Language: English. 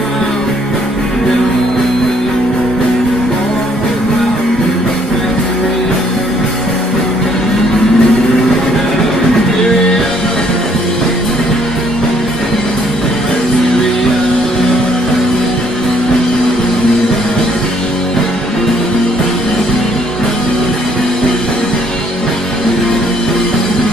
no, no.